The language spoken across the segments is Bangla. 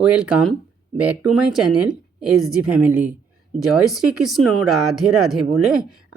Welcome back to my channel S G family. জয় শ্রীকৃষ্ণ, রাধে রাধে বলে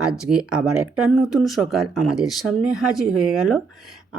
আজকে আবার একটা নতুন সকাল আমাদের সামনে হাজির হয়ে গেল।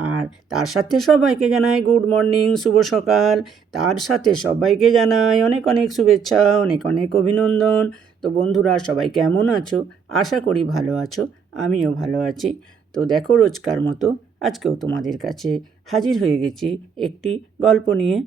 আর তার সাথে সবাইকে জানাই গুড মর্নিং, শুভ সকাল। তার সাথে সবাইকে জানাই অনেক অনেক শুভেচ্ছা, অনেক অনেক অভিনন্দন। তো বন্ধুরা, সবাই কেমন আছো? আশা করি ভালো আছো, আমিও ভালো আছি। তো দেখো, রোজকার মতো আজকেও তোমাদের কাছে হাজির হয়ে গেছি একটি গল্প নিয়ে।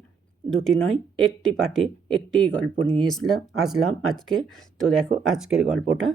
দুটি নয়, একটি পাটে একটি গল্প নিয়ে এসলাম, আসলাম আজকে। তো দেখো, আজকের গল্পটা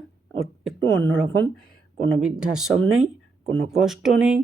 একটু অন্যরকম। কোনো বৃদ্ধাশ্রম নেই, কোনো কষ্ট নেই,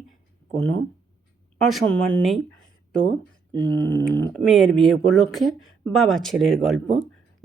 কোনো অসম্মান নেই। তো মেয়ের বিয়ে উপলক্ষে বাবা ছেলের গল্প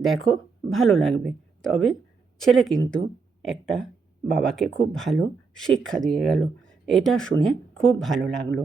দেখো, ভালো লাগবে। তবে ছেলে কিন্তু একটা বাবাকে খুব ভালো শিক্ষা দিয়ে গেল। এটা শুনে খুব ভালো লাগল।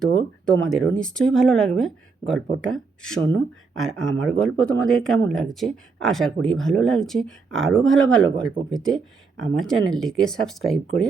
তো তোমাদেরও নিশ্চয়ই ভালো লাগবে। গল্পটা শোনো। আর আমার গল্প তোমাদের কেমন লাগছে? আশা করি ভালো লাগছে। আরও ভালো ভালো গল্প পেতে আমার চ্যানেলটিকে সাবস্ক্রাইব করে,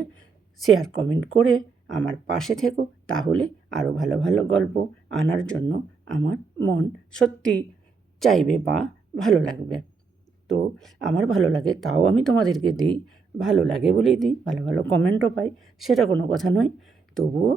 শেয়ার, কমেন্ট করে আমার পাশে থেকো। তাহলে আরও ভালো ভালো গল্প আনার জন্য আমার মন সত্যি চাইবে বা ভালো লাগবে। তো আমার ভালো লাগে তাও আমি তোমাদেরকে দিই। ভালো লাগে বলেই দিই। ভালো ভালো কমেন্টও পাই। সেটা কোনো কথা নয়। তবুও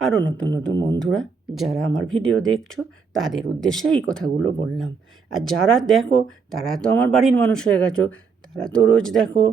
আরও নতুন নতুন বন্ধুরা, যারা আমার ভিডিও দেখছ, তাদের উদ্দেশ্যে এই কথাগুলো বললাম। আর যারা দেখো, তারা তো আমার বাড়ির মানুষ হয়ে গেছো, তারা তো রোজ দেখো,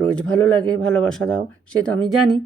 রোজ ভালো লাগে, ভালোবাসা দাও, সে তো আমি জানি।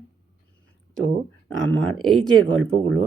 তো আমার এই যে গল্পগুলো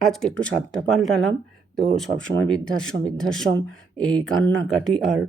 আজকে একটু স্বাদটা পাল্টালাম। তো সবসময় বৃদ্ধাশ্রম বৃদ্ধাশ্রম, এই কান্নাকাটি আর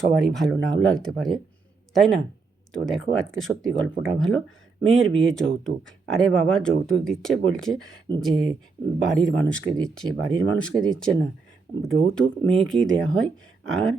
সবারই ভালো নাও লাগতে পারে, তাই না? তো দেখো আজকে সত্যি গল্পটা ভালো। মেয়ের বিয়ে যৌতুক। আরে বাবা, যৌতুক দিচ্ছে বলছে যে বাড়ির মানুষকে দিচ্ছে। বাড়ির মানুষকে দিচ্ছে না। যৌতুক মেয়েকেই দেওয়া হয়। আর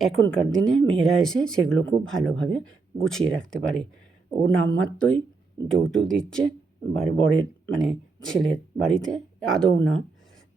এখনকার দিনে মেয়েরা এসে সেগুলো খুব ভালোভাবে গুছিয়ে রাখতে পারে। ও নামমাত্রই যৌতুক দিচ্ছে বাড়ি, বরের মানে ছেলের বাড়িতে। আদৌ না।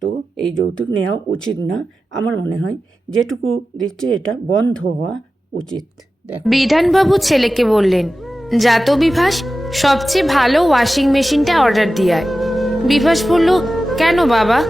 তো এই যৌতুক নেওয়া উচিত না। আমার মনে হয় যেটুকু দিচ্ছে এটা বন্ধ হওয়া উচিত। বিধানবাবু ছেলেকে বললেন যা তো বিভাস, সবচেয়ে ভালো ওয়াশিং মেশিনটা অর্ডার দিয়ে আয়। বিভাস বলল, কেন বাবা?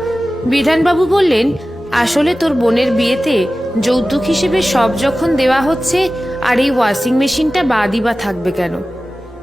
বিধানবাবু বললেন, আসলে তোর বোনের বিয়েতে যৌতুক হিসেবে সব যখন দেওয়া হচ্ছে, আর এই ওয়াশিং মেশিনটা বা থাকবে কেন?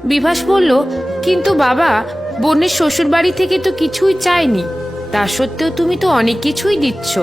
বিভাস বলল, কিন্তু বাবা, বোনের শ্বশুর বাড়ি থেকে তো কিছুই চাইনি তা সত্ত্বেও তুমি তো অনেক কিছুই দিচ্ছ।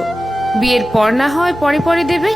বিয়ের পর না হয় পরে পরে দেবে?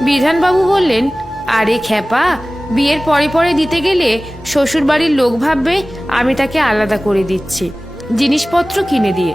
বিধানবাবু বললেন আরে খ্যাপা, বিয়ের পরে পরে দিতে গেলে শ্বশুরবাড়ির লোক ভাববে আমি তাকে আলাদা করে দিচ্ছি, জিনিসপত্র কিনে দিয়ে।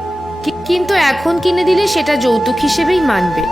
কিন্তু এখন কিনে দিলে সেটা যৌতুক হিসেবেই মানবে।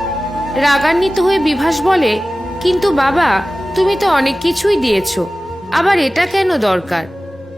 রাগান্বিত হয়ে বিভাস বলে, কিন্তু বাবা, তুমি তো অনেক কিছুই দিয়েছ, আবার এটা কেন দরকার?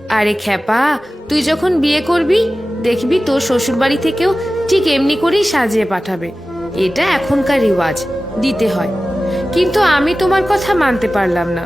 আরে খ্যাপা, তুই যখন বিয়ে করবি, দেখবি তোর শ্বশুরবাড়ি থেকেও ঠিক এমনি করেই সাজিয়ে পাঠাবে। এটা এখনকার রিওয়াজ, দিতে হয়। কিন্তু আমি তোমার কথা মানতে পারলাম না।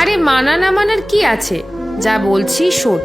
আরে মানা না মানার কি আছে? যা বলছি শোন।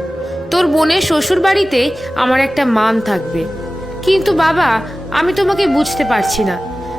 তোর বোনের শ্বশুর বাড়িতে আমার একটা মান থাকবে। কিন্তু বাবা, আমি তোমাকে বুঝতে পারছি না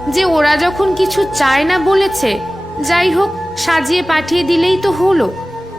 যে ওরা যখন কিছু চায় না বলেছে, যাই হোক, সাজিয়ে পাঠিয়ে দিলেই তো হলো।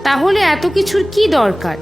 তাহলে এত কিছুর কি দরকার?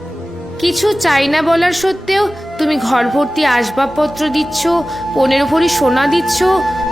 কিছু চাই না বলার সত্ত্বেও তুমি ঘর ভর্তি আসবাবপত্র দিচ্ছ পনেরো ভরি সোনা দিচ্ছ,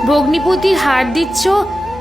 ভগ্নিপতির হার দিচ্ছ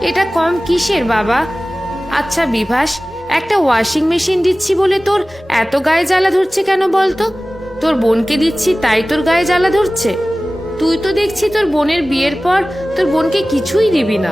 এটা কম কিসের, বাবা? আচ্ছা বিভাস, একটা ওয়াশিং মেশিন দিচ্ছি বলে তোর এত গায়ে জ্বালা ধরছে কেন বলতো? তোর বোনকে দিচ্ছি, তাই তোর গায়ে জ্বালা ধরছে। তুই তো দেখছি তোর বোনের বিয়ের পর তোর বোনকে কিছুই দিবি না।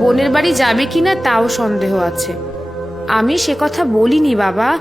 বোনের বাড়ি যাবে কিনা তাও সন্দেহ আছে। আমি সে কথা বলিনি, বাবা।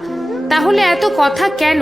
তাহলে এত কথা কেন?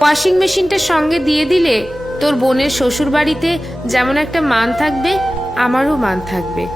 ওয়াশিং মেশিনটা সঙ্গে দিয়ে দিলে তোর বোনের শ্বশুর বাড়িতে যেমন একটা মান থাকবে, আমারও মান থাকবে।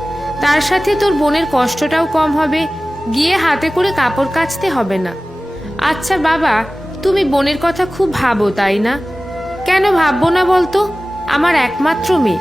তার সাথে তোর বোনের কষ্টটাও কম হবে। গিয়ে হাতে করে কাপড় কাচতে হবে না। আচ্ছা বাবা, তুমি বোনের কথা খুব ভাবো, তাই না? কেন ভাববো না বলতো? আমার একমাত্র মেয়ে।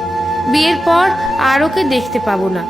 বিয়ের পর আর ওকে দেখতে পাবো না।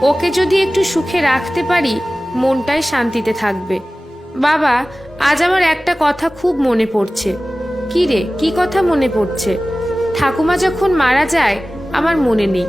ওকে যদি একটু সুখে রাখতে পারি, মনটাই শান্তিতে থাকবে। বাবা, আজ আমার একটা কথা খুব মনে পড়ছে। কি রে, কি কথা মনে পড়ছে? ঠাকুমা যখন মারা যায়, আমার মনে নেই।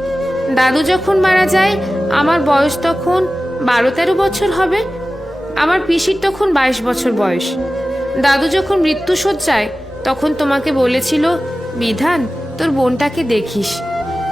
দাদু যখন মারা যায়, আমার বয়স তখন বারো তেরো বছর হবে। আমার পিসির তখন বাইশ বছর বয়স। দাদু যখন মৃত্যুসজ্জায় তখন তোমাকে বলেছিল, বিধান, তোর বোনটাকে দেখিস।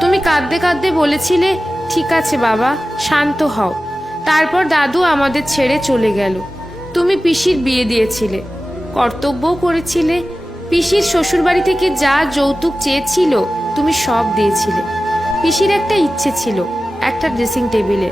তুমি কাঁদতে কাঁদতে বলেছিলে, ঠিক আছে বাবা, শান্ত হও। তারপর দাদু আমাদের ছেড়ে চলে গেল। তুমি পিসির বিয়ে দিয়েছিলে, কর্তব্যও করেছিলে। পিসির শ্বশুরবাড়ি থেকে যা যৌতুক চেয়েছিল, তুমি সব দিয়েছিলে। পিসির একটা ইচ্ছে ছিল, একটা ড্রেসিং টেবিলে।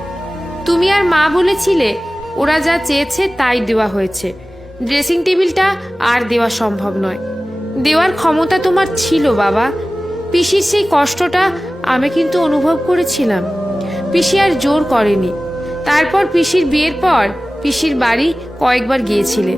তুমি আর মা বলেছিলে, ওরা যা চেয়েছে তাই দেওয়া হয়েছে। ড্রেসিং টেবিলটা আর দেওয়া সম্ভব নয়। দেওয়ার ক্ষমতা তোমার ছিল, বাবা। পিসির সেই কষ্টটা আমি কিন্তু অনুভব করেছিলাম। পিসি আর জোর করেনি। তারপর পিসির বিয়ের পর পিসির বাড়ি কয়েকবার গিয়েছিলে।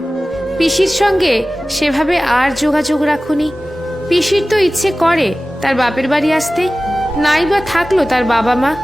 পিসির সঙ্গে সেভাবে আর যোগাযোগ রাখুনি। পিসির তো ইচ্ছে করে তার বাপের বাড়ি আসতে। নাই বা থাকল তার বাবা মা।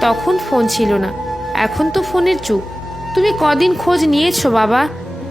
তখন ফোন ছিল না। এখন তো ফোনের যুগ। তুমি কদিন খোঁজ নিয়েছো বাবা?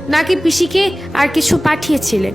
নাকি পিসিকে আর কিছু পাঠিয়েছিলে?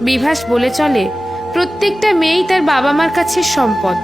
বিভাস বলে চলে, প্রত্যেকটা মেয়েই তার বাবা মার কাছে সম্পদ।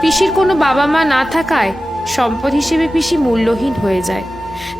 পিসির কোনো বাবা মা না থাকায় সম্পদ হিসেবে পিসি মূল্যহীন হয়ে যায়।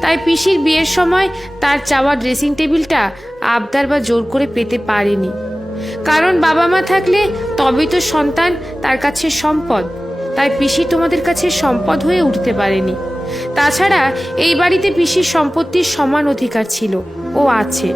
তাই পিসির বিয়ের সময় তার চাওয়া ড্রেসিং টেবিলটা আবদার বা জোর করে পেতে পারেনি। কারণ বাবা মা থাকলে তবেই তো সন্তান তার কাছে সম্পদ। তাই পিসি তোমাদের কাছে সম্পদ হয়ে উঠতে পারেনি। তাছাড়া এই বাড়িতে পিসির সম্পত্তির সমান অধিকার ছিল ও আছে।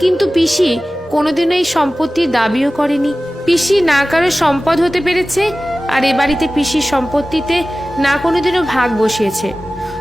কিন্তু পিসি কোনোদিনও এই সম্পত্তির দাবিও করেনি। পিসি না কারও সম্পদ হতে পেরেছে আর এ বাড়িতে পিসির সম্পত্তিতে না কোনোদিনও ভাগ বসিয়েছে।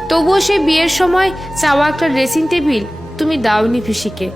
তবুও সে বিয়ের সময় চাওয়া একটা ড্রেসিং টেবিল তুমি দাওনি পিসিকে।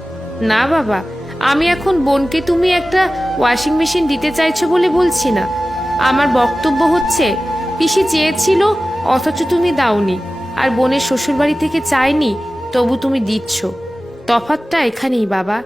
না বাবা, আমি এখন বোনকে তুমি একটা ওয়াশিং মেশিন দিতে চাইছো বলে বলছি না। আমার বক্তব্য হচ্ছে, পিসি চেয়েছিল, অথচ তুমি দাওনি, আর বোনের শ্বশুরবাড়ি থেকে চাইনি তবু তুমি দিচ্ছ। তফাতটা এখানেই, বাবা।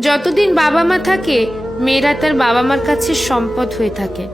যতদিন বাবা মা থাকে, মেয়েরা তার বাবা মার কাছে সম্পদ হয়ে থাকে।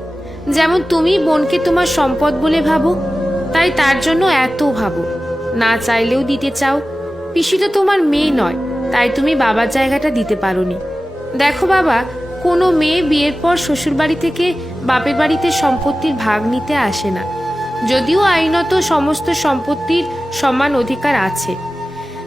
যেমন তুমি বোনকে তোমার সম্পদ বলে ভাবো, তাই তার জন্য এত ভাবো। না চাইলেও দিতে চাও। পিসি তো তোমার মেয়ে নয়, তাই তুমি বাবার জায়গাটা দিতে পারোনি। দেখো বাবা, কোনো মেয়ে বিয়ের পর শ্বশুরবাড়ি থেকে বাপের বাড়িতে সম্পত্তির ভাগ নিতে আসে না। যদিও আইনত সমস্ত সম্পত্তির সমান অধিকার আছে।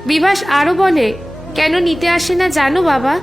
বিভাস আরও বলে, কেন নিতে আসে না জানো বাবা?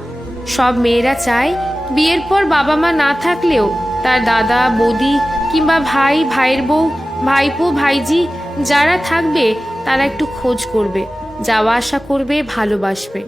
সব মেয়েরা চায় বিয়ের পর বাবা মা না থাকলেও তার দাদা, বৌদি কিংবা ভাই, ভাইয়ের বউ, ভাইপো, ভাইজি যারা থাকবে তারা একটু খোঁজ করবে, যাওয়া আসা করবে, ভালোবাসবে।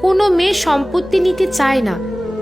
কোনো মেয়ে সম্পত্তি নিতে চায় না।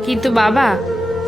কিন্তু বাবা,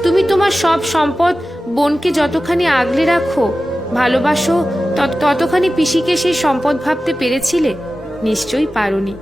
তুমি তোমার সব সম্পদ বোনকে যতখানি আগলে রাখো, ভালোবাসো, তত- ততখানি পিসিকে সেই সম্পদ ভাবতে পেরেছিলে, নিশ্চয়ই পারোনি।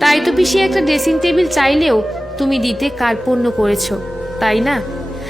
তাই তো পিসি একটা ড্রেসিং টেবিল চাইলেও তুমি দিতে কার্পণ্য করেছ, তাই না?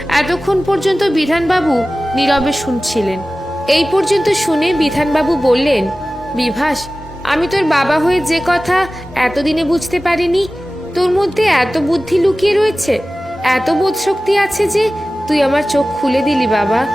এতক্ষণ পর্যন্ত বিধানবাবু নীরবে শুনছিলেন। এই পর্যন্ত শুনে বিধানবাবু বললেন, বিভাস, আমি তোর বাবা হয়ে যে কথা এতদিনে বুঝতে পারিনি, তোর মধ্যে এত বুদ্ধি লুকিয়ে রয়েছে, এত বোধ শক্তি আছে যে তুই আমার চোখ খুলে দিলি, বাবা।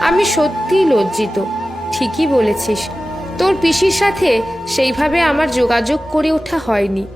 আমি সত্যিই লজ্জিত। ঠিকই বলেছিস। তোর পিসির সাথে সেইভাবে আমার যোগাযোগ করে ওঠা হয়নি।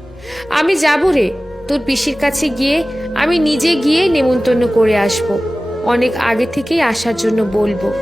আমি যাব রে। তোর পিসির কাছে গিয়ে আমি নিজে গিয়ে নেমন্তন্ন করে আসব। অনেক আগে থেকেই আসার জন্য বলব।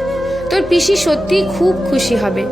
তোর পিসি সত্যিই খুব খুশি হবে।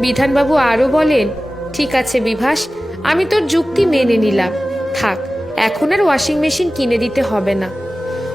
বিধানবাবু আরও বলেন, ঠিক আছে, বিভাস, আমি তোর যুক্তি মেনে নিলাম। থাক, এখন আর ওয়াশিং মেশিন কিনে দিতে হবে না।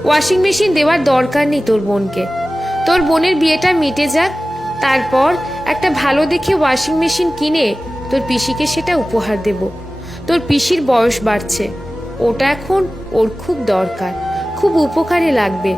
ওয়াশিং মেশিন দেওয়ার দরকার নেই তোর বোনকে। তোর বোনের বিয়েটা মিটে যাক, তারপর একটা ভালো দেখে ওয়াশিং মেশিন কিনে তোর পিসিকে সেটা উপহার দেব। তোর পিসির বয়স বাড়ছে, ওটা এখন ওর খুব দরকার, খুব উপকারে লাগবে।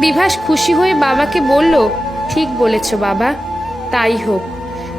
বিভাস খুশি হয়ে বাবাকে বলল, ঠিক বলেছ বাবা, তাই হোক।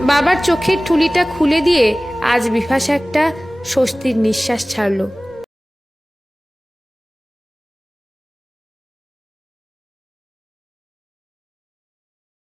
বাবার চোখের ঠুলিটা খুলে দিয়ে আজ বিভাস একটা স্বস্তির নিঃশ্বাস ছাড়লো।